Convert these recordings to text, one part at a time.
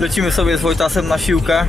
Lecimy sobie z Wojtasem na siłkę.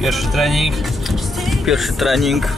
Pierwszy trening. Pierwszy trening.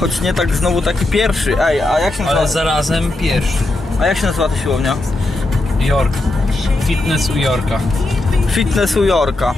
Choć nie tak znowu taki pierwszy. Ej, a jak się Ale nazywa, zarazem pierwszy. a jak się nazywa ta siłownia? York. Fitness u Yorka. Fitness u Jorka.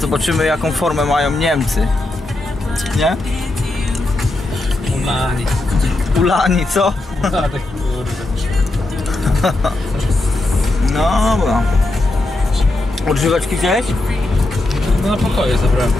Zobaczymy jaką formę mają Niemcy. Nie? Unani. Ulani, co? Tak, kurde. No dobra. Odżyweczki gdzieś? No na pokoju zabrałem.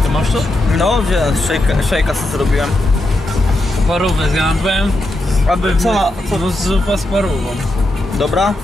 A ty masz to? No, wziąłem, szejka, szejka sobie zrobiłem. Parówę zjadłem. Aby co na, co, No zupa z parówą. dobra?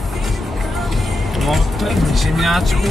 No pewnie ziemniaczków.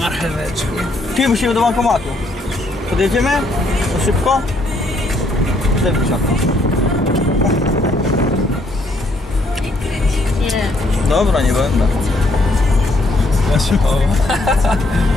Marcheweczki. Ty, musimy do bankomatu. Podjedziemy? To szybko? Daj mi siatkę. Nie. Będę.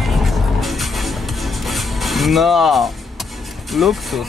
No. Luksus.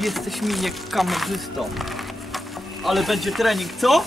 Jesteś minie kamerzystą. Ale będzie trening, co?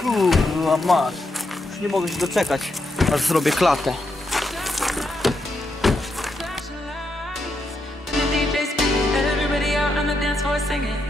Kurwa masz. Już nie mogę się doczekać, aż zrobię klatę. Dance floor singing.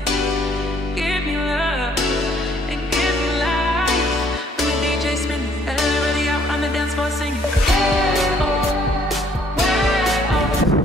Give me love and give me life. The DJ spinning, everybody out on the dance floor singing. Hey, hey.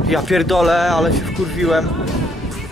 Ja pierdolę, ale się wkurwiłem.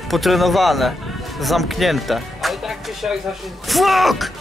Potrenowane. Zamknięte. Ale tak czy siak zacznie... Fuck!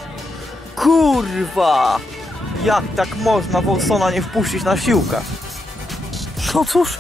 Kurwa! Jak tak można Wolsona nie wpuścić na siłkę? No cóż,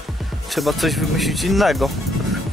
trzeba coś wymyślić innego.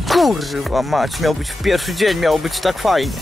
Kurwa mać, miał być w pierwszy dzień, miało być tak fajnie.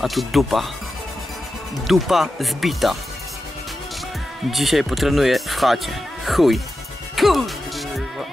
A tu dupa. Dupa zbita. Dzisiaj potrenuję w chacie. Chuj. Kurwa.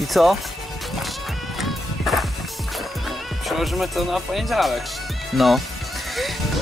I co? Przełożymy to na poniedziałek. No.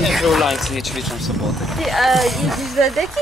Nie, że ulańcy nie ćwiczą w sobotę. Ty, a jedziesz do Edeki?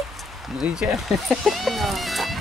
No idzie.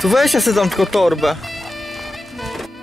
Tu weź ja sobie dam tylko torbę.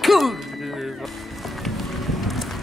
Kurwa.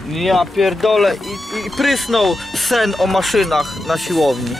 Ja pierdolę i, i prysnął sen o maszynach na siłowni.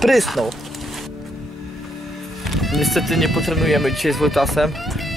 Prysnął. Niestety nie potrenujemy dzisiaj z Wojtasem,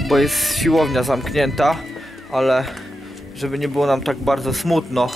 bo jest siłownia zamknięta, ale żeby nie było nam tak bardzo smutno,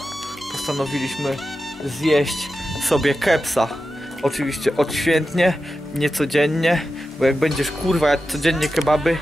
postanowiliśmy zjeść sobie kepsa. Oczywiście odświętnie, nie codziennie, bo jak będziesz kurwa jak codziennie kebaby,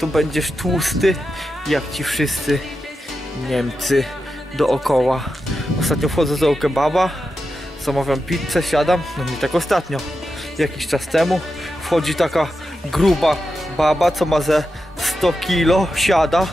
to będziesz tłusty jak ci wszyscy Niemcy dookoła. Ostatnio wchodzę do kebaba, zamawiam pizzę, siadam, no nie tak ostatnio, jakiś czas temu wchodzi taka gruba baba, co ma ze 100 kilo, siada,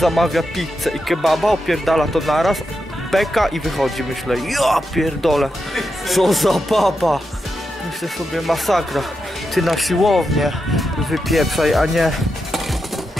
zamawia pizzę i kebaba, opierdala to naraz, beka i wychodzi, myślę, ja pierdolę, co za baba, myślę sobie masakra, ty na siłownię wypieprzaj, a nie,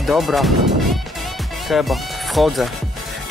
dobra, kebab, wchodzę,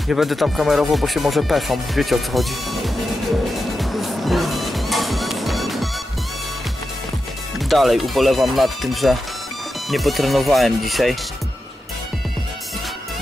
nie będę tam kamerował, bo się może peszą, wiecie o co chodzi. Dalej ubolewam nad tym, że nie potrenowałem dzisiaj.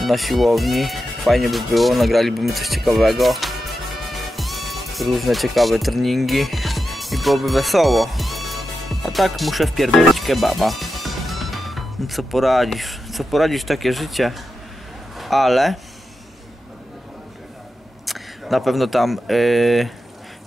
Na siłowni. Fajnie by było, nagralibyśmy coś ciekawego. Różne ciekawe treningi i byłoby wesoło. A tak muszę wpierdolić kebaba. No co poradzisz? Co poradzisz takie życie? Ale na pewno tam yy,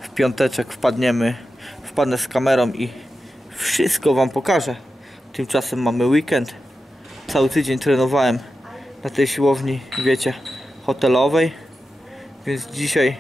w piąteczek wpadniemy, wpadnę z kamerą i wszystko wam pokażę. Tymczasem mamy weekend. Cały tydzień trenowałem na tej siłowni, wiecie, hotelowej. Więc dzisiaj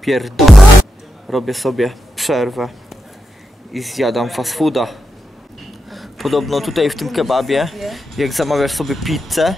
pierdolę. Robię sobie przerwę i zjadam fast fooda. Podobno tutaj w tym kebabie, jak zamawiasz sobie pizzę,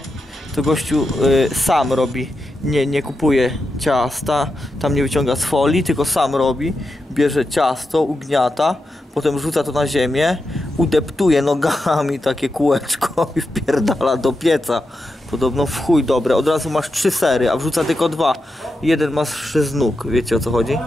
to gościu y, sam robi. Nie, nie kupuje ciasta, tam nie wyciąga z folii, tylko sam robi. Bierze ciasto, ugniata, potem rzuca to na ziemię, udeptuje nogami takie kółeczko i wpierdala do pieca. Podobno w chuj dobre. Od razu masz trzy sery, a wrzuca tylko dwa. Jeden masz z nóg. Wiecie o co chodzi?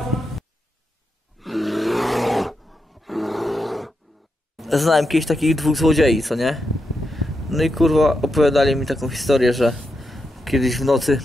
Znałem kiedyś takich dwóch złodziei, co nie? No i kurwa opowiadali mi taką historię, że kiedyś w nocy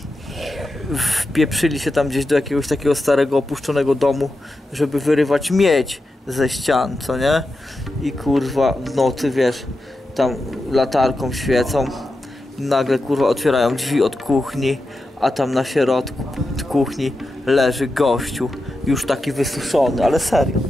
wpieprzyli się tam gdzieś do jakiegoś takiego starego opuszczonego domu, żeby wyrywać miedź ze ścian, co nie? I kurwa w nocy, wiesz, tam latarką świecą, nagle kurwa otwierają drzwi od kuchni, a tam na środku kuchni leży gościu, już taki wysuszony, ale serio,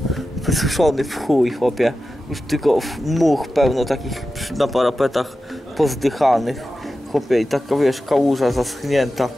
wysuszony w chuj, chłopie. Już tylko much pełno takich na parapetach pozdychanych, chłopie, i taka wiesz, kałuża zaschnięta,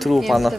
trupa na...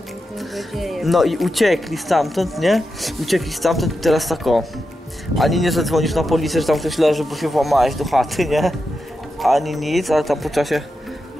No i uciekli stamtąd, nie? Uciekli stamtąd i teraz tak o. Ani nie zadzwonisz na policję, że tam ktoś leży, bo się włamałeś do chaty, nie? Ani nic, ale tam po czasie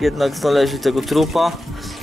jednak znaleźli tego trupa.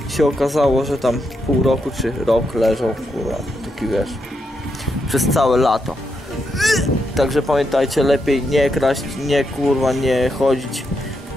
Się okazało, że tam pół roku czy rok leżał, kurwa, taki wiesz, przez całe lato. Także pamiętajcie, lepiej nie kraść, nie kurwa, nie chodzić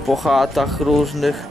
po chatach różnych,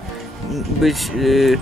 być yy,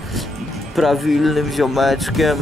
prawilnym ziomeczkiem,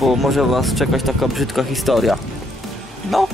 bo może was czekać taka brzydka historia. No.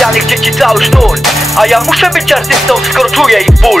Bo wypijanych dzieci cały sznur? A ja muszę być artystą, skoro czuję ich ból